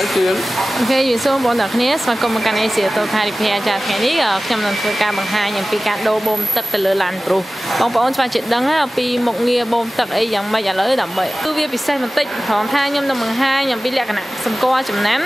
ទៅជឿនអូខេយូសូបងប្អូនទាំងគ្នាស្វាគមន៍មកកាន់ Asia Total Repair ចាថ្ងៃនេះខ្ញុំនឹងធ្វើការបង្ហាញអំពីការដូរបូមទឹកទៅលើ Land Proof បងប្អូនច្បាស់ជាដឹងហើយអំពីមុខងារបូមទឹកអីយ៉ាងម៉េចឥឡូវដើម្បីគឺវាពិសេសបន្តិចព្រមថាខ្ញុំនឹងបង្ហាញអំពីលក្ខណៈសម្គាល់ចំណាំ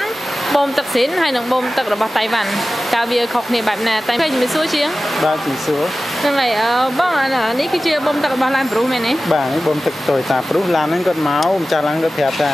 បូមទឹកស៊ីនហើយនិងបូមទឹករបស់តៃវ៉ាន់ តើវាខុសគ្នាបែបណាតែខ្ញុំមិនសួរជាងបាទជំសួរហ្នឹងហើយបងអានេះគឺជាបូមទឹករបស់ឡានប្រុសមែនទេបាទនេះបូមទឹកតូយតាប្រុសឡានហ្នឹងគាត់មកម្ចាស់ឡានគាត់ប្រាប់ថា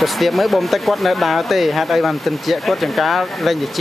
គាត់ស្ទាបមើលបូមទឹកគាត់នៅដើរទេហេតុអីបានទិនជាគាត់ចង្ការលេងតិច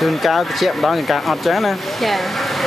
ជួនកាលតិចម្ដងចង្ការអត់ចឹងណាចា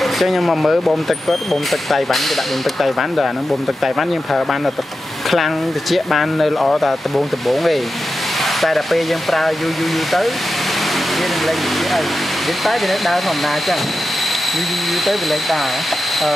អញ្ចឹងខ្ញុំមកមើលបូមទឹកគាត់បូមទឹកតៃវ៉ាន់គេដាក់បូមទឹកតៃវ៉ាន់តែអាហ្នឹងបូមទឹកតៃវ៉ាន់យើងប្រើបានខ្លាំងតិចបាននៅល្អតែដបងដបងឯងតែដល់ពេលយើងប្រើយូរយូរយូរទៅ វានឹងលេងវាអីវាតែវានៅដើរធម្មតាចឹងយូរយូរទៅវាលេងដើរអឺ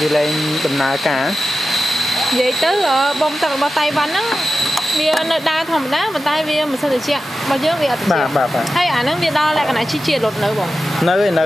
វាលេងដំណើរការនិយាយទៅបំទឹករបស់តៃវ៉ាន់ហ្នឹង វានៅដើរធម្មតាប៉ុន្តែវាមិនសូវត្រជាក់របស់យើងវាអត់ត្រជាក់បាទបាទហើយអាហ្នឹងវាដល់លក្ខណៈជីជាតិរត់នៅបងនៅឯនៅឯនៅ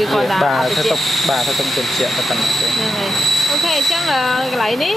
វាគាត់ដល់បាទទៅទុកបាទទៅទុកត្រជាក់ទៅប៉ុណ្ណឹងទេហ្នឹងហើយអូខេអញ្ចឹងកន្លែងនេះ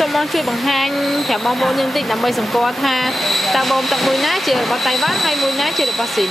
សូមមកជួយបង្ហាញប្រាប់បងប្អូនយើងតិចដើម្បីសម្គាល់ថាតើបូមទឹកមួយណាជារបស់តៃវ៉ាន់ហើយមួយណាជារបស់ស៊ីន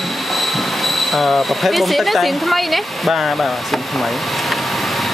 អឺប្រភេទបូមទឹកតែស៊ីនថ្មីណាបាទបាទស៊ីនថ្មី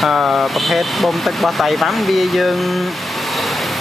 អឺប្រភេទបូមទឹករបស់តៃវ៉ាន់វាយើង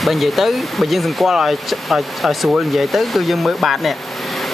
បើនិយាយទៅបើយើងសង្កល់ឲ្យឲ្យស្រួលនិយាយទៅគឺយើងមើលបាតនេះ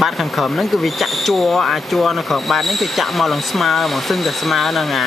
បាតខាងក្រោមហ្នឹងគឺវាចាក់ជួរអាជួរនៅក្រោមបាតហ្នឹងគឺចាក់មកឡើងស្មើមកសឹងតែស្មើនឹងអា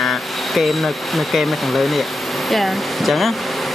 កេមនៅនៅកេមនៅខាងលើនេះចាអញ្ចឹងណា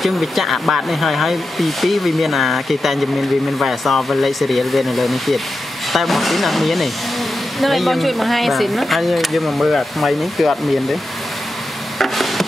ចឹងវាចាក់អាបាតនេះហើយហើយទី2វាមានអាគេតែងតែមានវាមានវាអសវាលេខសេរីលវានៅលើនេះទៀតតែមកទីអត់មានទេនឹងឲ្យបងជួយបង្ហាញស៊ីនហើយយើងមកមើលអាថ្មីនេះគឺអត់មានទេ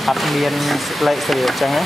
អត់មានលេខសេរីអញ្ចឹងណា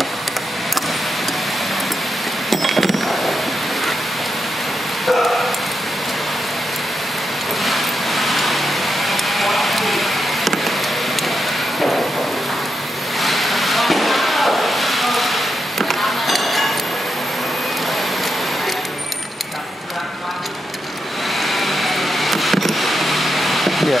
នេះ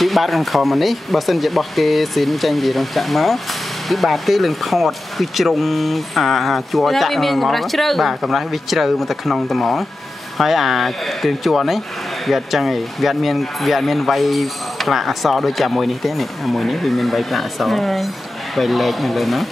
គឺបាតខាងក្រោមនេះបើសិនជាបោះគេស៊ីនចេញពីរោងចក្រមកគឺបាតគេលឹងផតគឺជ្រុងអាជួរចាក់មកបាទកម្រាស់វាជ្រៅមកទៅក្នុងត្មងហើយអាគ្រឿងជួរនេះវាអត់ចឹងឯងវាអត់មានវាអត់មានវាយផ្លាកអសដូចជាមួយនេះទេនេះមួយនេះវាមានវាយផ្លាកអសវាយលេខនៅលើហ្នឹង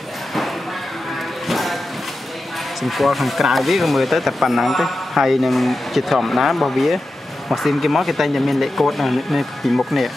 សម្គាល់ខាងក្រៅវាក៏មើលទៅតែប៉ុណ្ណឹងទេហើយនឹងជាធម្មតារបស់វាម៉ាស៊ីនគេមកគេតែងតែមានលេខកូដនៅពីមុខនេះ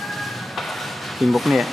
ពីមុខនេះ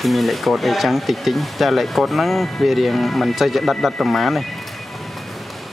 គេមានលេខកូដអីចឹងតិចតិចតែលេខកូដហ្នឹងវារៀងមិនសូវជាដិតដិតប្រមាណទេ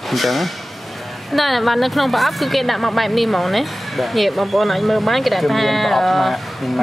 អញ្ចឹងណាបាននៅក្នុងប្រអប់គឺគេដាក់មកបែបនេះហ្មងណានេះបងប្អូនអាចមើលបានគេដាក់ថា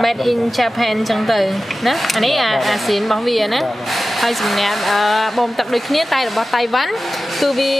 made in Japan អញ្ចឹងទៅណាអានេះអាស៊ីនរបស់វាណា ហើយសម្រាប់បងទឹកដូចគ្នាតែរបស់តៃវ៉ាន់គឺវា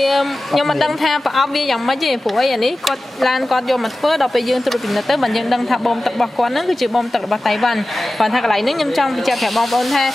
ខ្ញុំមិនដឹងថាប្រអប់វាយ៉ាងម៉េចទេព្រោះអីអានេះគាត់ឡានគាត់យកមកធ្វើដល់ពេលយើងត្រួតពិនិត្យទៅបើយើងដឹងថាបងទឹករបស់គាត់ហ្នឹងគឺជាបងទឹករបស់តៃវ៉ាន់គាត់ថាកន្លែងនេះខ្ញុំចង់បញ្ជាក់ប្រាប់បងប្អូនថារ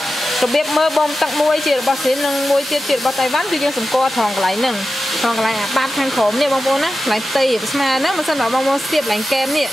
បៀបមើលបងទឹកមួយជារបស់ស៊ីននិងមួយទៀតជារបស់តៃវ៉ាន់គឺយើងសម្គាល់ត្រង់កន្លែងហ្នឹងត្រង់កន្លែងអាបាតខាងក្រោមនេះបងប្អូនណាកន្លែងផ្ទៃស្មាហ្នឹងមិនសិនដល់បងប្អូនស្ទាបកន្លែងកែមនេះ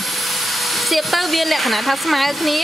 ស្ទាបទៅវាលក្ខណៈថាស្មើគ្នា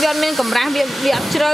វាអត់មានកម្រាស់វាវាអត់ជ្រៅ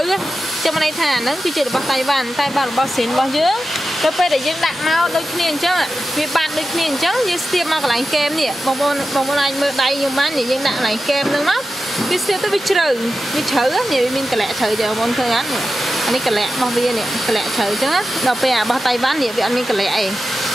ចឹងមិនន័យថាអាហ្នឹងគឺជារបស់តៃវ៉ាន់តែបាទរបស់ស៊ីនរបស់យើងទៅពេលដែលយើងដាក់មកដូចគ្នាអញ្ចឹងវាបាត់ដូចគ្នាអញ្ចឹងយើងស្ទាបមកកន្លែងកែមនេះបងប្អូនបងប្អូនអាចមើលដៃខ្ញុំបានយើងដាក់កន្លែងកែមហ្នឹងមកវាស្ទាបទៅវាជ្រៅវាជ្រៅនេះវាមានកលែកជ្រៅចឹងបងប្អូនឃើញអត់អានេះកលែករបស់វានេះកលែកជ្រៅអញ្ចឹងដល់ពេលអារបស់តៃវ៉ាន់នេះវាអត់មានកលែកអី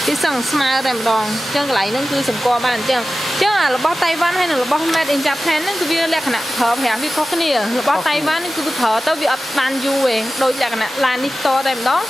វាសឹងស្មើតែម្ដងអញ្ចឹងកន្លែងហ្នឹងគឺសម្គាល់បានអញ្ចឹងអញ្ចឹងអារបស់តៃវ៉ាន់ហើយនិងរបស់ Made in Japan ហ្នឹងគឺវាលក្ខណៈប្រើប្រាស់វាខុសគ្នារបស់តៃវ៉ាន់គឺវាប្រើទៅវាអត់បានយូរទេដូចលក្ខណៈឡាននេះតតែម្ដង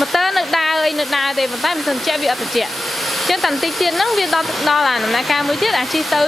ម៉ូទ័រនៅដើរអីនៅដើរទេប៉ុន្តែមិនសិនជាវាអត់ត្រជាក់អញ្ចឹងតែបន្តិចទៀតហ្នឹងវាដល់ដល់អាដំណើរការមួយទៀតអាជិះទៅ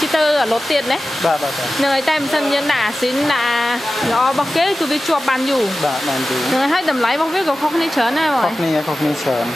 ជិះទៅអារត់ទៀតណាបាទបាទនឹងហើយតែមិនសិនយើងដាក់អាស៊ីនដាក់ល្អរបស់គេគឺវាជាប់បានយូរបាទបានយូរនឹងហើយតម្លៃរបស់វាក៏ខុសគ្នាច្រើនដែរបងខុសគ្នាខុសគ្នាច្រើន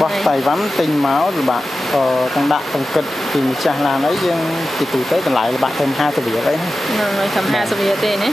បោះតៃវ៉ាន់ទិញមកលបាក់អឺទាំងដាក់ទាំងគិតពីម្ចាស់ឡានអីយើងទីទូទៅតម្លៃលបាក់ទៅ50រៀលអីហ្នឹងហើយធម្ម50រៀលទេណា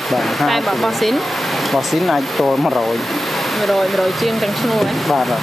តែបើបោះស៊ីនបោះស៊ីនអាចទល់100 100 100ជាងទាំងឈ្មោះហ្នឹងបាទបាទ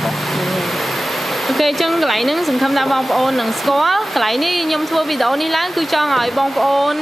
អូខេអញ្ចឹងកន្លែងហ្នឹងសង្ឃឹមថាបងប្អូននឹងស្គាល់កន្លែងនេះខ្ញុំធ្វើវីដេអូនេះឡើងគឺចង់ឲ្យបងប្អូន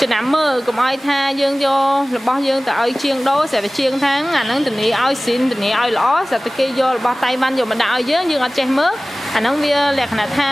ចំណាំមើលកុំឲ្យថាយើងយករបស់យើងទៅឲ្យជាងដូរស្រាប់តែជាងថាអាហ្នឹងធានាឲ្យស៊ីនធានាឲ្យល្អស្រាប់តែគេយករបស់តៃវ៉ាន់យកមកដាក់ឲ្យយើងយើងអត់ចេះមើលអាហ្នឹងវាលក្ខណៈថា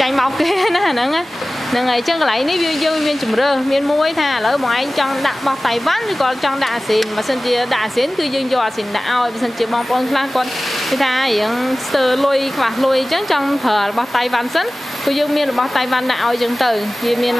ចាញ់មកគេណាអាហ្នឹងណាហ្នឹងហើយអញ្ចឹងកន្លែងនេះវាយើងមានជំរឿមានមួយថាឥឡូវបងឯងចង់ដាក់បោះតៃវ៉ាន់ឬក៏ចង់ដាក់អាស៊ីនបើសិនជាដាក់អាស៊ីនគឺយើងយកអាស៊ីនដាក់ឲ្យបើសិនជាបងប្អូនខ្លះគាត់គេថារៀងស្ទើរលុយខ្វះលុយអញ្ចឹងចង់ប្រើរបស់តៃវ៉ាន់សិន គឺយើងមានរបស់តៃវ៉ាន់ដាក់ឲ្យអញ្ចឹងទៅវាមាន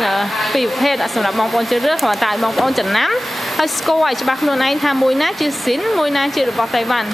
ពីរប្រភេទសម្រាប់បងប្អូនជ្រើសរើសគ្រាន់តែបងប្អូនចំណាំហើយស្គាល់ឲ្យច្បាស់ខ្លួនឯងថាមួយណាជាស៊ីនមួយណាជារបស់តៃវ៉ាន់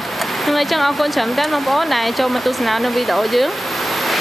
ហ្នឹងហើយអញ្ចឹងអរគុណច្រើនតើបងប្អូនដែលចូលមកទស្សនានៅវីដេអូយើង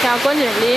ចាអរគុណជំរាបលា